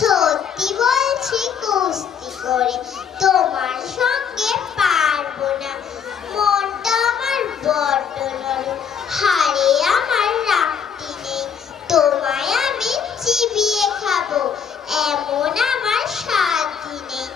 সত্যি বলছি, কুস্তি করে, তোমার সঙ্গে পারব না। মনটা আমার বড্ড নরম হারে আমার রাখতি নেই। তোমায় আমি চিবিয়ে খাব, এমন আমার সাথী নেই।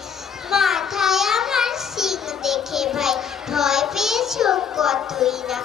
মাথায় আমার সিং দেখে ভাই, ভয় পেয়েছ কতই না।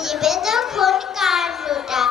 বুঝবে তখন কাণ্ডটা।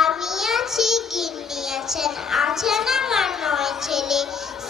আমি আছি, গিন্নি আছেন আছেন আমার নয় ছেলে।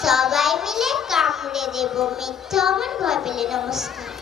সবাই মিলে কামড়ে দেব, মিথ্যা আমার ভয় নমস্কার।